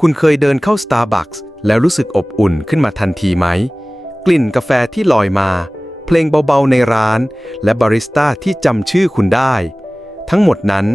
คุณเคยเดินเข้า Starbucks แล้วรู้สึกอบอุ่นขึ้นมาทันทีไหม กลิ่นกาแฟที่ลอยมา เพลงเบาๆในร้าน และบาริสต้าที่จำชื่อคุณได้ ทั้งหมดนั้น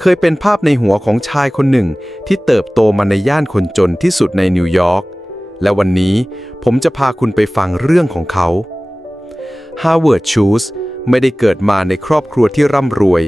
เคยเป็นภาพในหัวของชายคนหนึ่งที่เติบโตมาในย่านคนจนที่สุดในนิวยอร์ก และวันนี้ผมจะพาคุณไปฟังเรื่องของเขา Harvard Shoes ไม่ได้เกิดมาในครอบครัวที่ร่ำรวย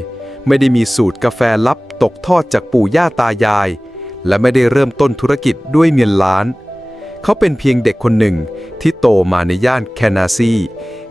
ไม่ได้มีสูตรกาแฟลับตกทอดจากปู่ย่าตายาย และไม่ได้เริ่มต้นธุรกิจด้วยเงินล้าน เขาเป็นเพียงเด็กคนหนึ่งที่โตมาในย่านแคนาซี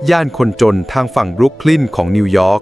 ย่านคนจนทางฝั่งบรุกลินของนิวยอร์ก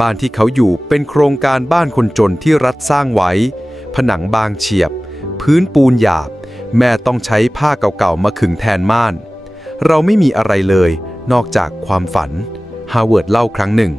บ้านที่เขาอยู่เป็นโครงการบ้านคนจนที่รัฐสร้างไว้ ผนังบางเฉียบ พื้นปูนหยาบ แม่ต้องใช้ผ้าเก่าๆมาขึงแทนม่าน เราไม่มีอะไรเลย นอกจากความฝัน ฮาร์วาร์ดเล่าครั้งหนึ่ง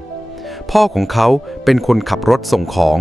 พ่อของเขาเป็นคนขับรถส่งของ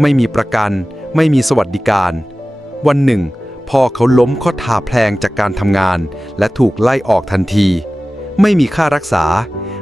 ไม่มีประกัน ไม่มีสวัสดิการ วันหนึ่ง พ่อเขาล้มข้อเท้าแพลงจากการทำงาน และถูกไล่ออกทันที ไม่มีค่ารักษา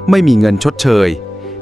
ไม่มีเงินชดเชย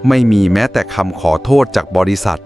ไม่มีแม้แต่คำขอโทษจากบริษัท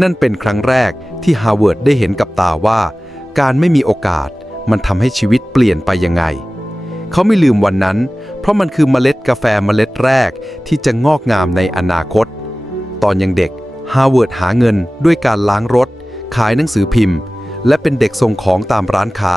นั่นเป็นครั้งแรกที่ฮาร์วาร์ดได้เห็นกับตาว่า การไม่มีโอกาสมันทำให้ชีวิตเปลี่ยนไปยังไง เขาไม่ลืมวันนั้น เพราะมันคือเมล็ดกาแฟเมล็ดแรกที่จะงอกงามในอนาคต ตอนยังเด็กฮาร์วาร์ดหาเงินด้วยการล้างรถ ขายหนังสือพิมพ์ และเป็นเด็กส่งของตามร้านค้า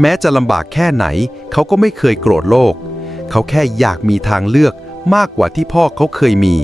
แม้จะลำบากแค่ไหน เขาก็ไม่เคยโกรธโลก เขาแค่อยากมีทางเลือกมากกว่าที่พ่อเขาเคยมี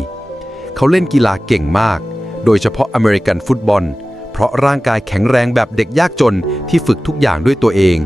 เขาเล่นกีฬาเก่งมาก โดยเฉพาะอเมริกันฟุตบอล เพราะร่างกายแข็งแรงแบบเด็กยากจนที่ฝึกทุกอย่างด้วยตัวเอง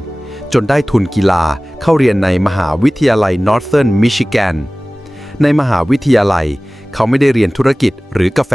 จนได้ทุนกีฬาเข้าเรียนในมหาวิทยาลัย Northern Michigan ในมหาวิทยาลัย เขาไม่ได้เรียนธุรกิจหรือกาแฟ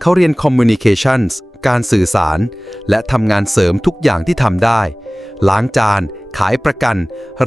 เขาเรียน Communications การสื่อสาร และทำงานเสริมทุกอย่างที่ทำได้ ล้างจาน ขายประกัน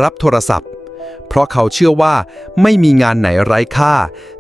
รับโทรศัพท์ เพราะเขาเชื่อว่าไม่มีงานไหนไร้ค่า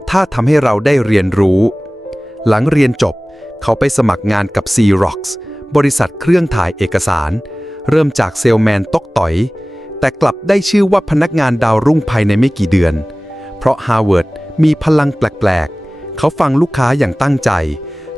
ถ้าทำให้เราได้เรียนรู้ หลังเรียนจบ เขาไปสมัครงานกับ Xerox บริษัทเครื่องถ่ายเอกสาร เริ่มจากเซลแมนตกต่อย แต่กลับได้ชื่อว่าพนักงานดาวรุ่งภายในไม่กี่เดือน เพราะฮาร์วาร์ดมีพลังแปลกๆ เขาฟังลูกค้าอย่างตั้งใจ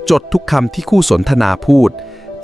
จดทุกคำที่คู่สนทนาพูด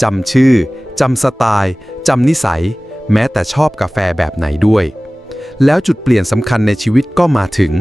จำชื่อจำสไตล์จำนิสัย แม้แต่ชอบกาแฟแบบไหนด้วย แล้วจุดเปลี่ยนสำคัญในชีวิตก็มาถึง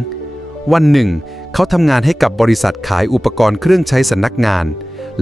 วันหนึ่ง เขาทำงานให้กับบริษัทขายอุปกรณ์เครื่องใช้สำนักงาน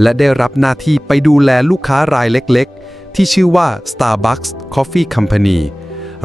และได้รับหน้าที่ไปดูแลลูกค้ารายเล็กๆ ที่ชื่อว่า Starbucks Coffee Company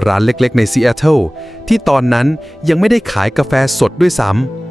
ร้านเล็กๆ ในซีแอตเทิลที่ตอนนั้นยังไม่ได้ขายกาแฟสดด้วยซ้ำ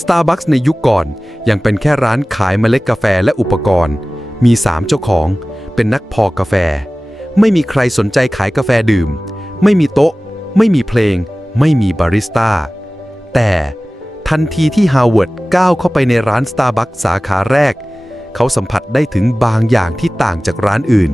Starbucks ในยุคก่อน ยังเป็นแค่ร้านขายเมล็ดกาแฟและอุปกรณ์ มี 3 เจ้าของ เป็นนักพอกาแฟ ไม่มีใครสนใจขายกาแฟดื่ม ไม่มีโต๊ะ ไม่มีเพลง ไม่มีบาริสต้า แต่ทันทีที่ฮาวเวิร์ดก้าวเข้าไปในร้าน Starbucks สาขาแรก เขาสัมผัสได้ถึงบางอย่างที่ต่างจากร้านอื่น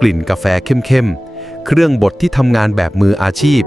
กลิ่นกาแฟเข้มๆ เครื่องบดที่ทำงานแบบมืออาชีพ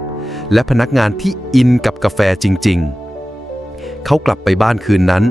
และพนักงานที่อินกับกาแฟจริง ๆ เขากลับไปบ้านคืนนั้น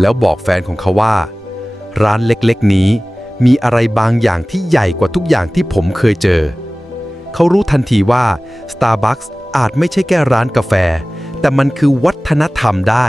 แล้วบอกแฟนของเขาว่า ร้านเล็กๆนี้ มีอะไรบางอย่างที่ใหญ่กว่าทุกอย่างที่ผมเคยเจอ เขารู้ทันทีว่า Starbucks อาจไม่ใช่แค่ร้านกาแฟ แต่มันคือวัฒนธรรมได้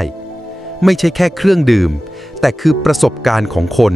ไม่ใช่แค่เครื่องดื่ม แต่คือประสบการณ์ของคน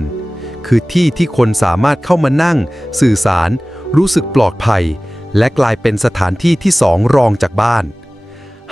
คือที่ที่คนสามารถเข้ามานั่ง สื่อสาร รู้สึกปลอดภัย และกลายเป็นสถานที่ที่สองรองจากบ้าน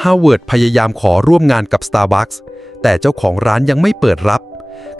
ฮาวเวิร์ดพยายามขอร่วมงานกับ Starbucks แต่เจ้าของร้านยังไม่เปิดรับ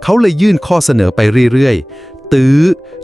เขาเลยยื่นข้อเสนอไปเรื่อยๆ ตื้อ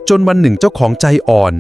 จนวันหนึ่งเจ้าของใจอ่อน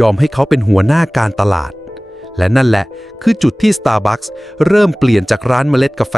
ยอมให้เขาเป็นหัวหน้าการตลาด และนั่นแหละคือจุดที่ Starbucks เริ่มเปลี่ยนจากร้านเมล็ดกาแฟ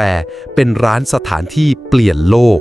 เป็นร้านสถานที่เปลี่ยนโลก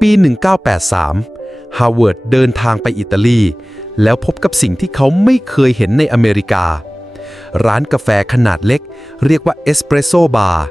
ปี 1983 ฮาร์วาร์ดเดินทางไปอิตาลี แล้วพบกับสิ่งที่เขาไม่เคยเห็นในอเมริกา ร้านกาแฟขนาดเล็ก เรียกว่าเอสเปรสโซบาร์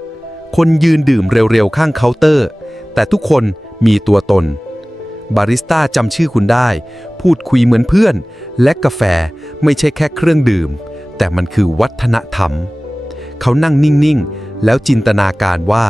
คนยืนดื่มเร็วๆ ข้างเคาน์เตอร์ แต่ทุกคนมีตัวตน บาริสต้าจำชื่อคุณได้ พูดคุยเหมือนเพื่อน และกาแฟไม่ใช่แค่เครื่องดื่ม แต่มันคือวัฒนธรรม เขานั่งนิ่งๆ แล้วจินตนาการว่า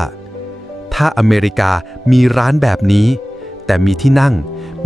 ถ้าอเมริกามีร้านแบบนี้ แต่มีที่นั่ง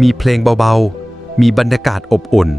มีเพลงเบาๆ มีบรรยากาศอบอุ่น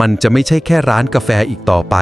มันจะไม่ใช่แค่ร้านกาแฟอีกต่อไป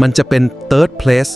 มันจะเป็น third place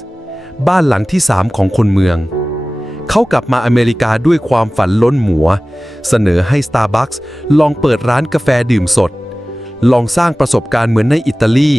บ้านหลังที่ 3 ของคนเมือง เขากลับมาอเมริกาด้วยความฝันล้นหมัว เสนอให้ Starbucks ลองเปิดร้านกาแฟดื่มสด ลองสร้างประสบการณ์เหมือนในอิตาลี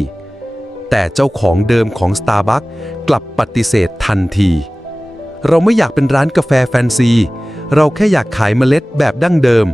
แต่เจ้าของเดิมของ Starbucks กลับปฏิเสธทันที เราไม่อยากเป็นร้านกาแฟแฟนซี เราแค่อยากขายเมล็ดแบบดั้งเดิม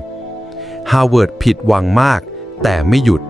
ฮาวเวิร์ดผิดหวังมาก แต่ไม่หยุด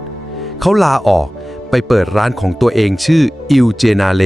เขาลาออก ไปเปิดร้านของตัวเองชื่ออิลเจนาเล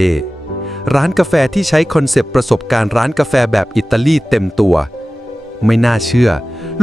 ร้านกาแฟที่ใช้คอนเซปต์ประสบการณ์ร้านกาแฟแบบอิตาลีเต็มตัว ไม่น่าเชื่อ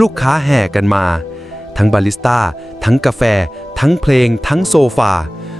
ลูกค้าแห่กันมา ทั้งบาริสต้า ทั้งกาแฟ ทั้งเพลง ทั้งโซฟา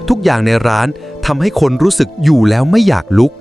ทุกอย่างในร้านทำให้คนรู้สึกอยู่แล้วไม่อยากลุก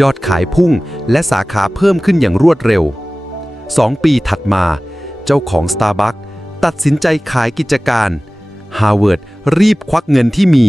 ยอดขายพุ่งและสาขาเพิ่มขึ้นอย่างรวดเร็ว 2 ปีถัดมา เจ้าของ Starbucks ตัดสินใจขายกิจการ ฮาร์วาร์ดรีบควักเงินที่มี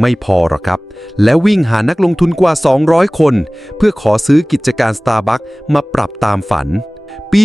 ไม่พอหรอกครับ และวิ่งหานักลงทุนกว่า 200 คน เพื่อขอซื้อกิจการ Starbucks มาปรับตามฝัน ปี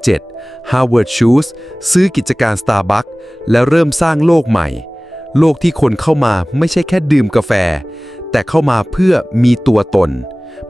1987 Harvard Shoes ซื้อกิจการ Starbucks และเริ่มสร้างโลกใหม่ โลกที่คนเข้ามาไม่ใช่แค่ดื่มกาแฟ แต่เข้ามาเพื่อมีตัวตน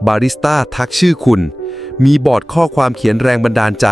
บาริสต้าทักชื่อคุณ มีบอร์ดข้อความเขียนแรงบันดาลใจ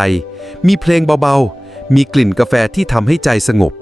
มีเพลงเบาๆ มีกลิ่นกาแฟที่ทำให้ใจสงบ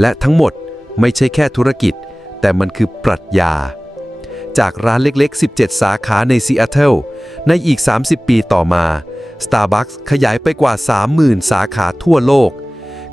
และทั้งหมดไม่ใช่แค่ธุรกิจ แต่มันคือปรัชญา จากร้านเล็กๆ 17 สาขาในซีแอตเทิลในอีก 30 ปีต่อมา Starbucks ขยายไปกว่า 30,000 สาขาทั่วโลก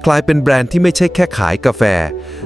กลายเป็นแบรนด์ที่ไม่ใช่แค่ขายกาแฟ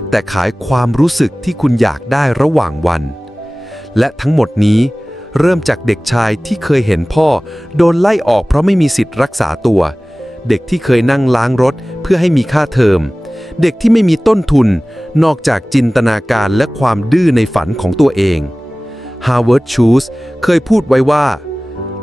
แต่ขายความรู้สึกที่คุณอยากได้ระหว่างวัน และทั้งหมดนี้เริ่มจากเด็กชายที่เคยเห็นพ่อ โดนไล่ออกเพราะไม่มีสิทธิ์รักษาตัว เด็กที่เคยนั่งล้างรถเพื่อให้มีค่าเทอม เด็กที่ไม่มีต้นทุน นอกจากจินตนาการและความดื้อในฝันของตัวเอง Harvard Shoes เคยพูดไว้ว่า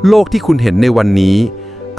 โลกที่คุณเห็นในวันนี้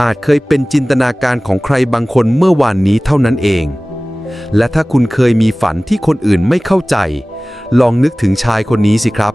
อาจเคยเป็นจินตนาการของใครบางคนเมื่อวานนี้เท่านั้นเอง และถ้าคุณเคยมีฝันที่คนอื่นไม่เข้าใจ ลองนึกถึงชายคนนี้สิครับ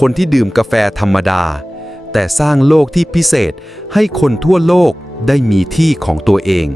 คนที่ดื่มกาแฟธรรมดา แต่สร้างโลกที่พิเศษให้คนทั่วโลกได้มีที่ของตัวเอง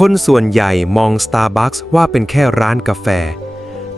คนส่วนใหญ่มอง Starbucks ว่าเป็นแค่ร้านกาแฟ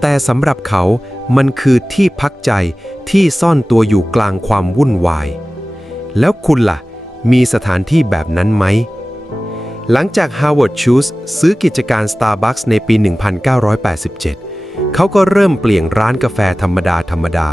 แต่สำหรับเขามันคือที่พักใจที่ซ่อนตัวอยู่กลางความวุ่นวาย แล้วคุณล่ะ มีสถานที่แบบนั้นไหม หลังจาก Howard Schultz ซื้อกิจการ Starbucks ในปี 1987 เขาก็เริ่มเปลี่ยนร้านกาแฟธรรมดาธรรมดา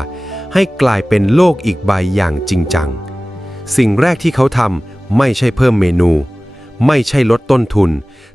ให้กลายเป็นโลกอีกใบอย่างจริงจัง สิ่งแรกที่เขาทำไม่ใช่เพิ่มเมนู ไม่ใช่ลดต้นทุน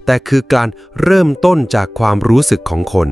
แต่คือการเริ่มต้นจากความรู้สึกของคน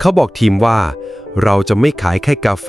เขาบอกทีมว่า เราจะไม่ขายแค่กาแฟ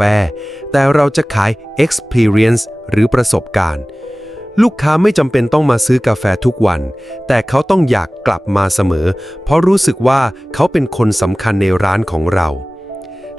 แต่เราจะขาย experience หรือประสบการณ์ ลูกค้าไม่จำเป็นต้องมาซื้อกาแฟทุกวัน แต่เขาต้องอยากกลับมาเสมอ เพราะรู้สึกว่าเขาเป็นคนสำคัญในร้านของเรา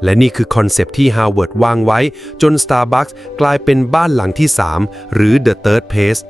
และนี่คือคอนเซปที่ Harvard วางไว้ จน Starbucks กลายเป็นบ้านหลังที่ 3 หรือ The Third Place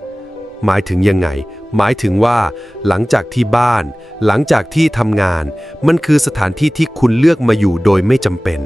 หมายถึงยังไง หมายถึงว่า หลังจากที่บ้าน หลังจากที่ทำงาน มันคือสถานที่ที่คุณเลือกมาอยู่โดยไม่จำเป็น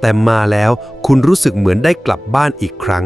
แต่มาแล้วคุณรู้สึกเหมือนได้กลับบ้านอีกครั้ง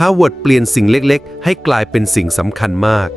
ฮาร์วาร์ดเปลี่ยนสิ่งเล็กๆ ให้กลายเป็นสิ่งสำคัญมาก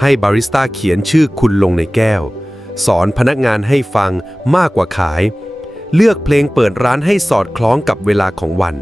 ให้บาริสต้าเขียนชื่อคุณลงในแก้ว สอนพนักงานให้ฟังมากกว่าขาย เลือกเพลงเปิดร้านให้สอดคล้องกับเวลาของวัน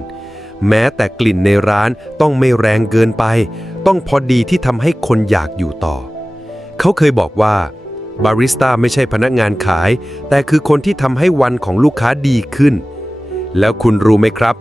แม้แต่กลิ่นในร้านต้องไม่แรงเกินไป ต้องพอดีที่ทำให้คนอยากอยู่ต่อ เขาเคยบอกว่าบาริสต้าไม่ใช่พนักงานขาย แต่คือคนที่ทำให้วันของลูกค้าดีขึ้น แล้วคุณรู้ไหมครับ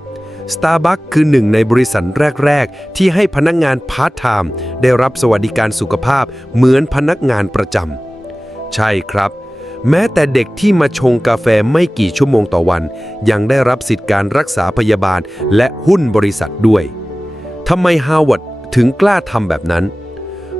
Starbucks คือหนึ่งในบริษัทแรก ๆ ที่ให้พนักงานพาร์ทไทม์ได้รับสวัสดิการสุขภาพเหมือนพนักงานประจำใช่ครับ แม้แต่เด็กที่มาชงกาแฟไม่กี่ชั่วโมงต่อวัน ยังได้รับสิทธิการรักษาพยาบาลและหุ้นบริษัทด้วยทำไมฮาวาร์ด ถึงกล้าทำแบบนั้น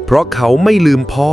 เพราะเขาไม่ลืมพ่อ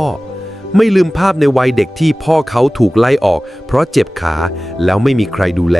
ไม่ลืมภาพในวัยเด็กที่พ่อเขาถูกไล่ออก เพราะเจ็บขาแล้วไม่มีใครดูแล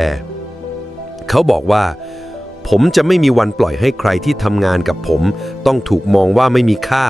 เขาบอกว่า ผมจะไม่มีวันปล่อยให้ใครที่ทำงานกับผม ต้องถูกมองว่าไม่มีค่า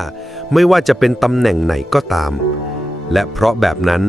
ไม่ว่าจะเป็นตำแหน่งไหนก็ตาม และเพราะแบบนั้น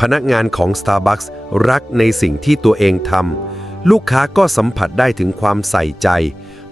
พนักงานของ Starbucks รักในสิ่งที่ตัวเองทำลูกค้าก็สัมผัสได้ถึงความใส่ใจ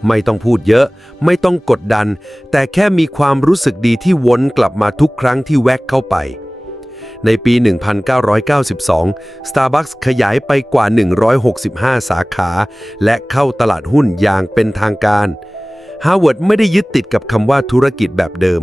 ไม่ต้องพูดเยอะ ไม่ต้องกดดัน แต่แค่มีความรู้สึกดีที่วนกลับมาทุกครั้งที่แวกเข้าไป ในปี 1992 Starbucks ขยายไปกว่า 165 สาขา และเข้าตลาดหุ้นอย่างเป็นทางการฮาร์วาร์ดไม่ได้ยึดติดกับคำว่าธุรกิจแบบเดิม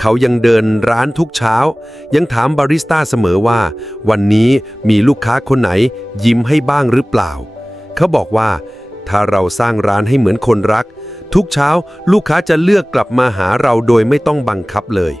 เขายังเดินร้านทุกเช้า ยังถามบาริสต้าเสมอว่า วันนี้มีลูกค้าคนไหนยิ้มให้บ้างหรือเปล่า เขาบอกว่า ถ้าเราสร้างร้านให้เหมือนคนรัก ทุกเช้าลูกค้าจะเลือกกลับมาหาเราโดยไม่ต้องบังคับเลย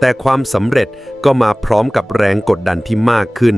แต่ความสำเร็จก็มาพร้อมกับแรงกดดันที่มากขึ้น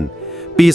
ปี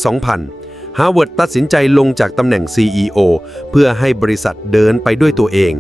2000ฮาร์วาร์ดตัดสินใจลงจากตำแหน่ง CEO เพื่อให้บริษัทเดินไปด้วยตัวเอง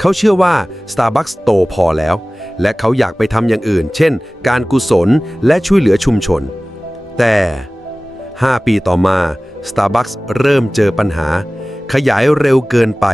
เขาเชื่อว่า Starbucks โตพอแล้ว และเขาอยากไปทำอย่างอื่น เช่น การกุศลและช่วยเหลือชุมชน แต่ 5 ปีต่อมา Starbucks เริ่มเจอปัญหา ขยายเร็วเกินไป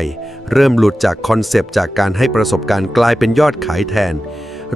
เริ่มหลุดจากคอนเซปต์จากการให้ประสบการณ์กลายเป็นยอดขายแทน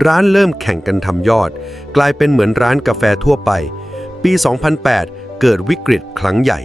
ร้านเริ่มแข่งกันทำยอด กลายเป็นเหมือนร้านกาแฟทั่วไป ปี 2008 เกิดวิกฤตครั้งใหญ่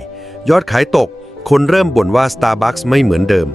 ยอดขายตก คนเริ่มบ่นว่า Starbucks ไม่เหมือนเดิม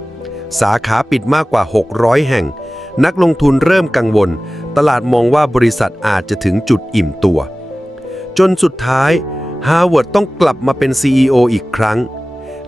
สาขาปิดมากกว่า 600 แห่ง นักลงทุนเริ่มกังวล ตลาดมองว่าบริษัทอาจจะถึงจุดอิ่มตัว จนสุดท้ายฮาร์วาร์ดต้องกลับมาเป็น CEO อีกครั้ง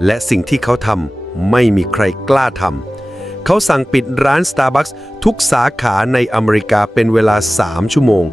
และสิ่งที่เขาทำไม่มีใครกล้าทำเขาสั่งปิดร้าน Starbucks ทุกสาขาในอเมริกาเป็นเวลา 3 ชั่วโมง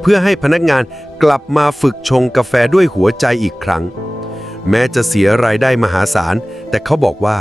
เพื่อให้พนักงานกลับมาฝึกชงกาแฟด้วยหัวใจอีกครั้ง แม้จะเสียรายได้มหาศาล แต่เขาบอกว่า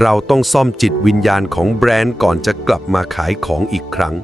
เราต้องซ่อมจิตวิญญาณของแบรนด์ก่อนจะกลับมาขายของอีกครั้ง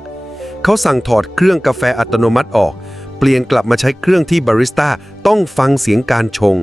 เขาสั่งถอดเครื่องกาแฟอัตโนมัติออก เปลี่ยนกลับมาใช้เครื่องที่บาริสต้าต้องฟังเสียงการชง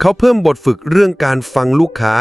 เขาเพิ่มบทฝึกเรื่องการฟังลูกค้า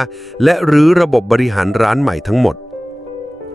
และรื้อระบบบริหารร้านใหม่ทั้งหมด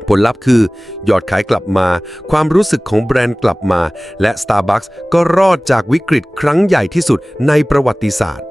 ผลลัพธ์คือ ยอดขายกลับมา ความรู้สึกของแบรนด์กลับมา และ Starbucks ก็รอดจากวิกฤตครั้งใหญ่ที่สุดในประวัติศาสตร์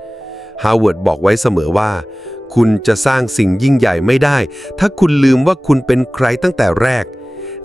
ฮาวเวิร์ดบอกไว้เสมอว่า คุณจะสร้างสิ่งยิ่งใหญ่ไม่ได้ ถ้าคุณลืมว่าคุณเป็นใครตั้งแต่แรก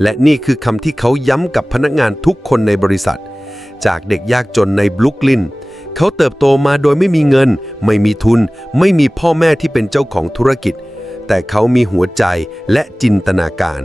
และนี่คือคำที่เขาย้ำกับพนักงานทุกคนในบริษัท จากเด็กยากจนในบลุกลิน เขาเติบโตมาโดยไม่มีเงิน ไม่มีทุน ไม่มีพ่อแม่ที่เป็นเจ้าของธุรกิจ แต่เขามีหัวใจและจินตนาการ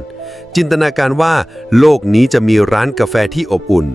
จินตนาการว่าโลกนี้จะมีร้านกาแฟที่อบอุ่น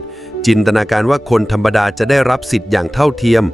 จินตนาการว่าคนธรรมดาจะได้รับสิทธิ์อย่างเท่าเทียม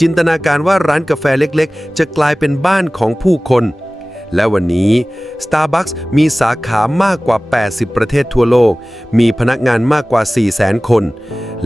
จินตนาการว่าร้านกาแฟเล็กๆ จะกลายเป็นบ้านของผู้คน และวันนี้ Starbucks มีสาขามากกว่า 80 ประเทศทั่วโลก มีพนักงานมากกว่า 400,000 คน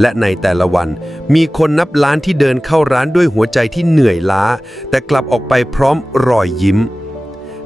และในแต่ละวัน มีคนนับล้านที่เดินเข้าร้านด้วยหัวใจที่เหนื่อยล้า แต่กลับออกไปพร้อมรอยยิ้ม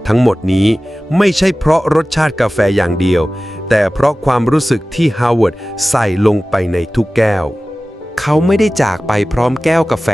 ทั้งหมดนี้ไม่ใช่เพราะรสชาติกาแฟอย่างเดียว แต่เพราะความรู้สึกที่ฮาวเวิร์ดใส่ลงไปในทุกแก้ว เขาไม่ได้จากไปพร้อมแก้วกาแฟ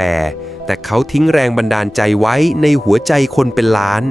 แต่เขาทิ้งแรงบันดาลใจไว้ในหัวใจคนเป็นล้าน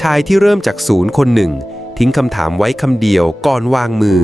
ชายที่เริ่มจากศูนย์คนหนึ่ง ทิ้งคำถามไว้คำเดียวก่อนวางมือ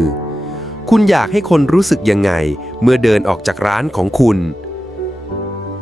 คุณอยากให้คนรู้สึกยังไง เมื่อเดินออกจากร้านของคุณ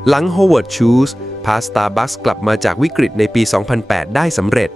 หลัง Howard Schultz พา Starbucks กลับมาจากวิกฤตในปี 2008 ได้สำเร็จ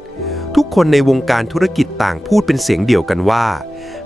ทุกคนในวงการธุรกิจต่างพูดเป็นเสียงเดียวกันว่า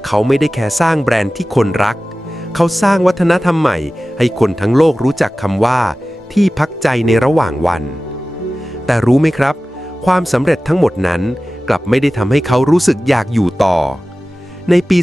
เขาไม่ได้แค่สร้างแบรนด์ที่คนรัก เขาสร้างวัฒนธรรมใหม่ ให้คนทั้งโลกรู้จักคำว่า ที่พักใจในระหว่างวัน แต่รู้ไหมครับ ความสำเร็จทั้งหมดนั้น กลับไม่ได้ทำให้เขารู้สึกอยากอยู่ต่อ ในปี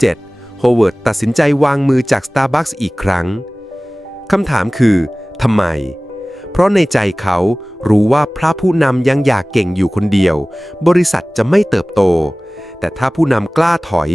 2017 โฮเวิร์ดตัดสินใจวางมือจาก Starbucks อีกครั้งคำถามคือทำไม เพราะในใจเขารู้ว่าพระผู้นำยังอยากเก่งอยู่คนเดียว บริษัทจะไม่เติบโต แต่ถ้าผู้นำกล้าถอย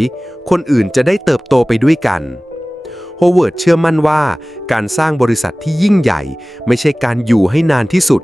คนอื่นจะได้เติบโตไปด้วยกันโฮเวิร์ดเชื่อมั่นว่า การสร้างบริษัทที่ยิ่งใหญ่ ไม่ใช่การอยู่ให้นานที่สุด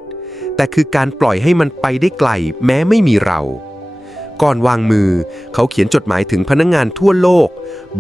แต่คือการปล่อยให้มันไปได้ไกลแม้ไม่มีเรา ก่อนวางมือ เขาเขียนจดหมายถึงพนักงงานทั่วโลก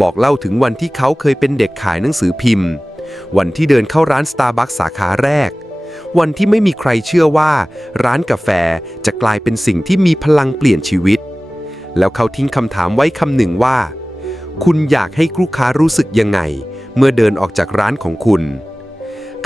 บอกเล่าถึงวันที่เขาเคยเป็นเด็กขายหนังสือพิมพ์ วันที่เดินเข้าร้าน Starbucks สาขาแรก วันที่ไม่มีใครเชื่อว่า ร้านกาแฟจะกลายเป็นสิ่งที่มีพลังเปลี่ยนชีวิต แล้วเขาทิ้งคำถามไว้คำหนึ่งว่า คุณอยากให้ลูกค้ารู้สึกยังไง เมื่อเดินออกจากร้านของคุณ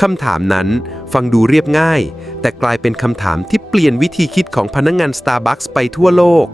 คำถามนั้นฟังดูเรียบง่าย แต่กลายเป็นคำถามที่เปลี่ยนวิธีคิดของพนักงงาน Starbucks ไปทั่วโลก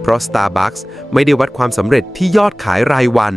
เพราะ Starbucks ไม่ได้วัดความสำเร็จที่ยอดขายรายวัน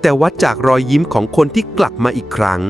แต่วัดจากรอยยิ้มของคนที่กลับมาอีกครั้ง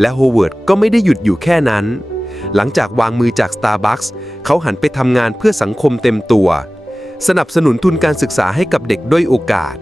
และโฮเวิร์ดก็ไม่ได้หยุดอยู่แค่นั้น หลังจากวางมือจาก Starbucks เขาหันไปทำงานเพื่อสังคมเต็มตัว สนับสนุนทุนการศึกษาให้กับเด็กด้อยโอกาส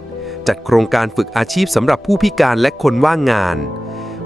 จัดโครงการฝึกอาชีพสำหรับผู้พิการและคนว่างงาน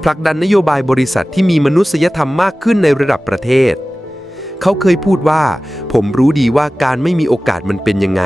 ผลักดันนโยบายบริษัทที่มีมนุษยธรรมมากขึ้นในระดับประเทศ เขาเคยพูดว่า ผมรู้ดีว่าการไม่มีโอกาสมันเป็นยังไง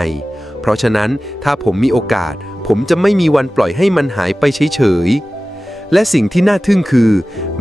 เพราะฉะนั้นถ้าผมมีโอกาส ผมจะไม่มีวันปล่อยให้มันหายไปเฉยๆ และสิ่งที่น่าทึ่งคือ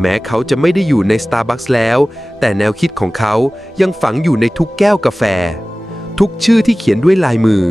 แม้เขาจะไม่ได้อยู่ใน Starbucks แล้ว แต่แนวคิดของเขายังฝังอยู่ในทุกแก้วกาแฟ ทุกชื่อที่เขียนด้วยลายมือ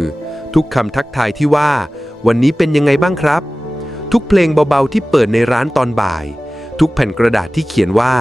ทุกคำทักทายที่ว่า วันนี้เป็นยังไงบ้างครับ ทุกเพลงเบาๆที่เปิดในร้านตอนบ่าย ทุกแผ่นกระดาษที่เขียนว่า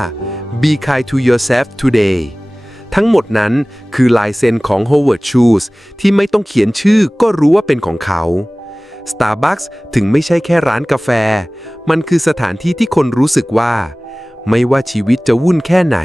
be kind to yourself today ทั้งหมดนั้นคือลายเซ็นของ Howard Schultz ที่ไม่ต้องเขียนชื่อก็รู้ว่าเป็นของเขา Starbucks ถึงไม่ใช่แค่ร้านกาแฟ มันคือสถานที่ที่คนรู้สึกว่า ไม่ว่าชีวิตจะวุ่นแค่ไหน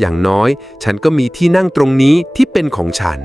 อย่างน้อยฉันก็มีที่นั่งตรงนี้ที่เป็นของฉัน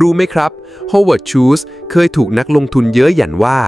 รู้ไหมครับ Howard Schultz เคยถูกนักลงทุนเยอะหยันว่า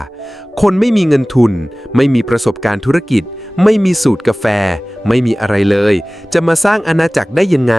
คนไม่มีเงินทุน ไม่มีประสบการณ์ธุรกิจ ไม่มีสูตรกาแฟ ไม่มีอะไรเลย จะมาสร้างอาณาจักรได้ยังไง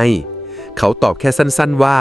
เขาตอบแค่สั้นๆว่า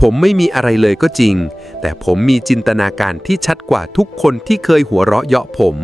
ผมไม่มีอะไรเลยก็จริง แต่ผมมีจินตนาการที่ชัดกว่าทุกคนที่เคยหัวเราะเยาะผม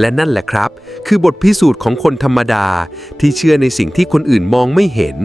และนั่นแหละครับ คือบทพิสูจน์ของคนธรรมดา ที่เชื่อในสิ่งที่คนอื่นมองไม่เห็น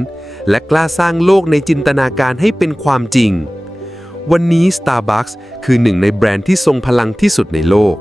และกล้าสร้างโลกในจินตนาการให้เป็นความจริง วันนี้ Starbucks คือหนึ่งในแบรนด์ที่ทรงพลังที่สุดในโลก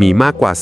มีมากกว่า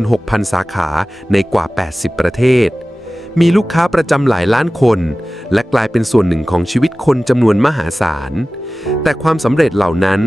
36,000 สาขาในกว่า 80 ประเทศ มีลูกค้าประจำหลายล้านคน และกลายเป็นส่วนหนึ่งของชีวิตคนจำนวนมหาศาล แต่ความสำเร็จเหล่านั้น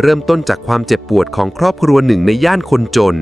เริ่มต้นจากความเจ็บปวดของครอบครัวหนึ่งในย่านคนจน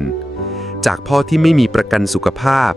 จากพ่อที่ไม่มีประกันสุขภาพ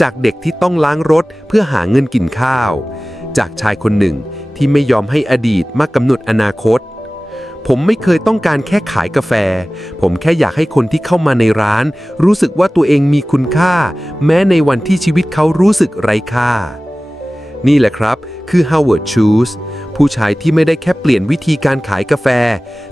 จากเด็กที่ต้องล้างรถเพื่อหาเงินกินข้าว จากชายคนหนึ่งที่ไม่ยอมให้อดีตมากำหนดอนาคต ผมไม่เคยต้องการแค่ขายกาแฟ ผมแค่อยากให้คนที่เข้ามาในร้าน รู้สึกว่าตัวเองมีคุณค่า แม้ในวันที่ชีวิตเขารู้สึกไร้ค่า นี่แหละครับ คือ Howard Schultz ผู้ชายที่ไม่ได้แค่เปลี่ยนวิธีการขายกาแฟ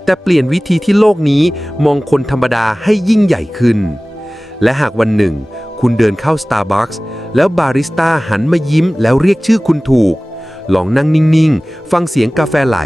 แต่เปลี่ยนวิธีที่โลกนี้มองคนธรรมดาให้ยิ่งใหญ่ขึ้น และหากวันหนึ่ง คุณเดินเข้า Starbucks แล้วบาริสต้าหันมายิ้มแล้วเรียกชื่อคุณถูก ลองนั่งนิ่งๆ ฟังเสียงกาแฟไหล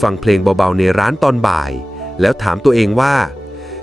ฟังเพลงเบาๆในร้านตอนบ่าย แล้วถามตัวเองว่า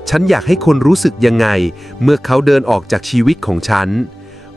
ฉันอยากให้คนรู้สึกยังไง เมื่อเขาเดินออกจากชีวิตของฉัน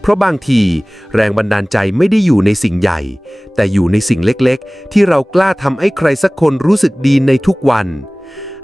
เพราะบางทีแรงบันดาลใจไม่ได้อยู่ในสิ่งใหญ่ แต่อยู่ในสิ่งเล็กๆ ที่เรากล้าทำให้ใครสักคนรู้สึกดีในทุกวัน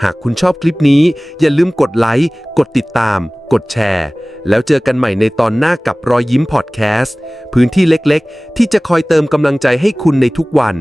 หากคุณชอบคลิปนี้อย่าลืมกดไลค์ กดติดตาม กดแชร์ แล้วเจอกันใหม่ในตอนหน้ากับรอยยิ้มพอดแคสต์ พื้นที่เล็กๆ ที่จะคอยเติมกำลังใจให้คุณในทุกวัน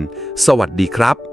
สวัสดีครับ